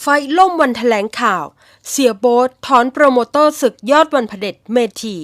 ไฟล่มวันแถลงข่าว เสียโบ๊ทถอนโปรโมเตอร์ศึกยอดวันพเด็จเมที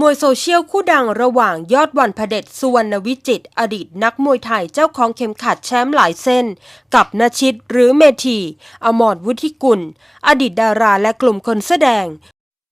มวยโซเชียลคู่ดังระหว่างยอดวันพเด็จสุวรรณวิจิตอดีตนักมวยไทยเจ้าของเข็มขัดแชมป์หลายเส้น กับนชิตหรือเมทีอมรวุฒิกุล อดีตดาราและกลุ่มคนแสดง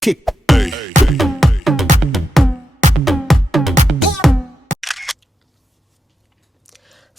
kick.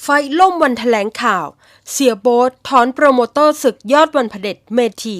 ไฟล่มวันแถลงข่าว เสียโบ๊ทถอนโปรโมเตอร์ศึกยอดวันพเด็จเมที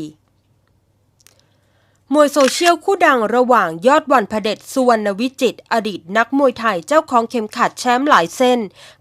มวยโซเชียลคู่ดังระหว่างยอดวันพเด็จสุวรรณวิจิต อดีตนักมวยไทยเจ้าของเข็มขัดแชมป์หลายเส้น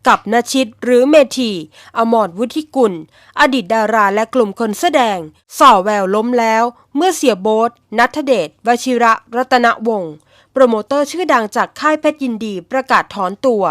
กับนชิตหรือเมทีอมรวุฒิกุล อดีตดาราและกลุ่มคนแสดง ส่อแววล้มแล้ว เมื่อเสียโบ๊ทนัทเดชวชิระรัตนวงศ์โปรโมเตอร์ชื่อดังจากค่ายเพชรยินดีประกาศถอนตัว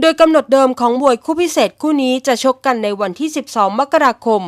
โดยกำหนดเดิมของมวยคู่พิเศษคู่นี้จะชกกันในวันที่ 12 มกราคม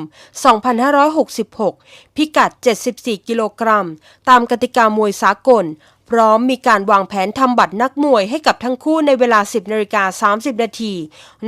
2566 พิกัด 74 กิโลกรัม ตามกติกามวยสากล พร้อมมีการวางแผนทำบัตรนักมวยให้กับทั้งคู่ในเวลา 10นาฬิกา30 นาที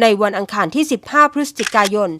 ในวันอังคารที่ 15 พฤศจิกายน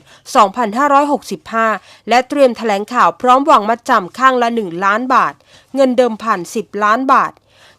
2565 และเตรียมแถลงข่าวพร้อมวางมัดจำข้างละ 1 ล้านบาท เงินเดิมพัน 10 ล้านบาท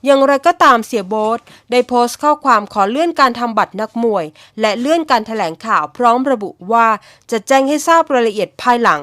อย่างไรก็ตามเสียโบ๊ทได้โพสต์ข้อความขอเลื่อนการทำบัตรนักมวย และเลื่อนการถแถลงข่าวพร้อมระบุว่าจะแจ้งให้ทราบรายละเอียดภายหลัง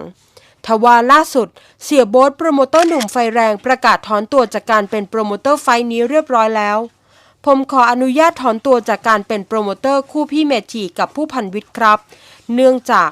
ทว่าล่าสุด เสียโบ๊ทโปรโมเตอร์หนุ่มไฟแรงประกาศถอนตัวจากการเป็นโปรโมเตอร์ไฟนี้เรียบร้อยแล้ว ผมขออนุญาตถอนตัวจากการเป็นโปรโมเตอร์คู่พี่เมทีกับผู้พันวิทย์ครับ เนื่องจาก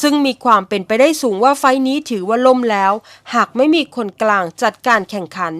ซึ่งมีความเป็นไปได้สูงว่าไฟนี้ถือว่าล่มแล้ว หากไม่มีคนกลางจัดการแข่งขัน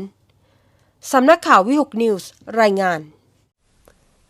สำนักข่าววิหกนิวส์รายงาน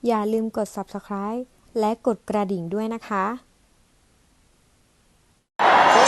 อย่าลืมกด subscribe และกดกระดิ่งด้วยนะคะ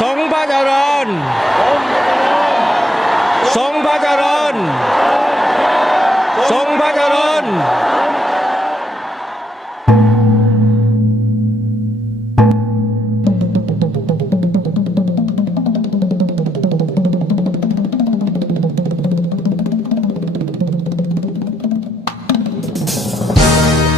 ทรงพระเจริญทรงพระเจริญทรงพระเจริญ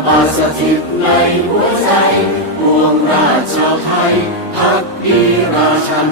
ฝ่าบาทสถิตในหัวใจปวงราชชาวไทยพักดีราชัน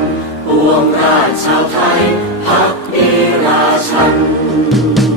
ปวงราชชาวไทยพักดีราชัน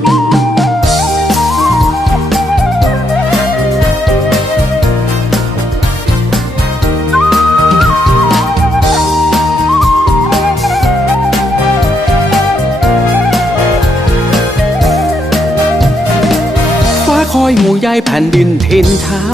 คอยหมู่ใยแผ่นดินทินทา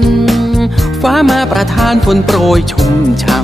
น ฟ้ามาประทานฝนโปรยชุ่มช่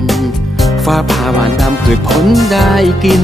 ำฟ้าพาหวานนำผืชผลได้กิน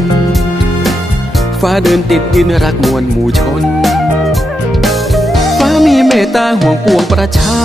ฟ้าเดินติดดินรักมวลหมู่ชน ฟ้ามีเมตตาห่วงปวงประชา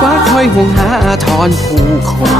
ฟ้าคอยห่วงหาอาทรผู้คน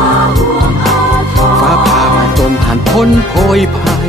ฟ้าพามาจนผ่านพ้นโพยภัย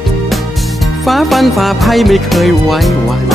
ฟ้าฟันฝ่าภัยไม่เคยไว้วัน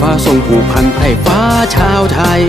ฟ้าทรงผูกพันไพร่ฟ้าชาวไทย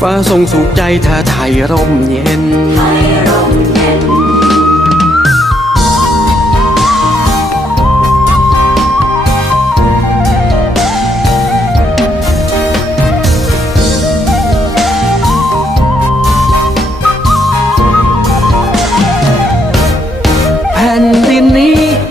ฟ้าทรงสุขใจถ้าไทยร่มเย็น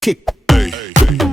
kick. Hey, hey, hey.